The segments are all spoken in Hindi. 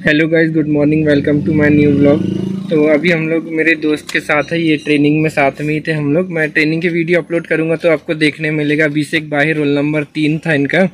Hello guys good morning welcome to my new blog तो अभी हम लोग मेरे दोस्त के साथ है ये ट्रेनिंग में साथ में ही थे हम लोग। मैं ट्रेनिंग की वीडियो अपलोड करूँगा तो आपको देखने मिलेगा। अभिषेक बाहर रोल नंबर तीन था इनका।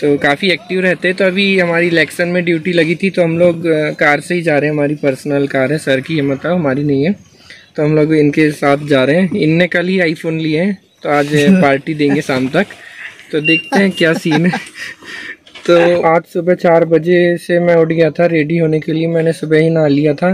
तो काफ़ी एक्टिव रहते। तो अभी हमारी इलेक्शन में ड्यूटी लगी थी तो हम लोग कार से ही जा रहे हैं। हमारी पर्सनल कार है सर की मतलब हमारी नहीं है। तो हम लोग इनके साथ जा रहे हैं। इनने कल ही आईफोन लिए हैं तो आज पार्टी देंगे शाम तक। तो देखते हैं क्या सीन है। तो आज सुबह चार बजे से मैं उठ गया था रेडी होने के लिए। मैंने सुबह ही नहा लिया था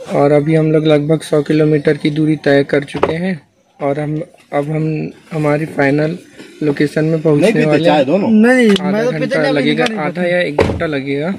और अभी हम लोग लगभग सौ किलोमीटर की दूरी तय कर चुके हैं और हम अब हम हमारी फाइनल लोकेशन में पहुँचने वाले हैं। नहीं आधा तो घंटा लगेगा आधा या एक घंटा लगेगा।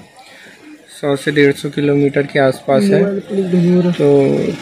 सौ से डेढ़ सौ किलोमीटर के आसपास है। तो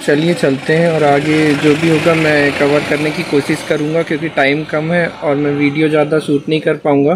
चलिए चलते हैं और आगे जो भी होगा मैं कवर करने की कोशिश करूँगा क्योंकि टाइम कम है और मैं वीडियो ज़्यादा शूट नहीं कर पाऊँगा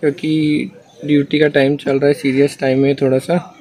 क्योंकि ड्यूटी का टाइम चल रहा है, सीरियस टाइम है थोड़ा सा।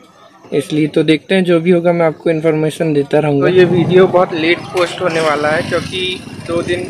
इसलिए तो देखते हैं, जो भी होगा मैं आपको इन्फॉर्मेशन देता रहूँगा। तो ये वीडियो बहुत लेट पोस्ट होने वाला है, क्योंकि दो दिन,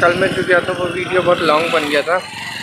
कल मैं जो गया था, वो वीडियो बहुत लॉन्ग बन गया था।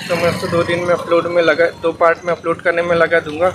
तो मैं उसको दो दिन में अपलोड में लगा, दो पार्ट में अपलोड करने में लगा दूँगा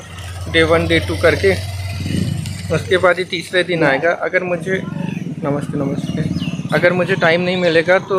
डे वन डे टू करके। उसके बाद ही तीसरे दिन आएगा। अगर मुझे, नमस्ते नमस्ते। अगर मुझे टाइम नहीं मिलेगा तो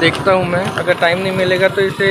देखता हूँ मैं। अगर टाइम नहीं मिलेगा तो इसे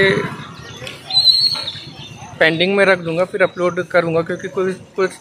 पेंडिंग में रख दूँगा, फिर अपलोड करूँगा, क्योंकि कुछ कुछ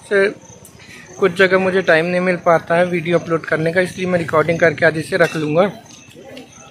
कुछ जगह मुझे टाइम नहीं मिल पाता है वीडियो अपलोड करने का, इसलिए मैं रिकॉर्डिंग करके आज इसे रख लूँगा।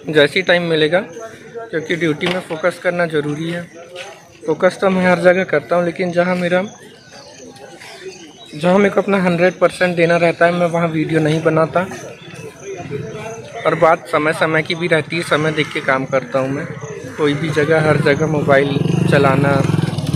जैसे ही टाइम मिलेगा, क्योंकि ड्यूटी में फोकस करना ज़रूरी है। फोकस तो मैं हर जगह करता हूँ, लेकिन जहाँ मेरा, जहाँ मेरे को अपना हंड्रेड परसेंट देना रहता है, मैं वहाँ वीडियो नहीं बनाता। और बात समय समय की भी रहती है, समय देख के काम करता हूँ मैं। कोई भी जगह, हर जगह मोबाइल चलाना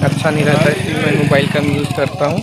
अच्छा नहीं रहता इसलिए मैं मोबाइल कम यूज़ करता हूँ।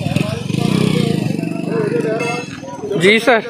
जी सर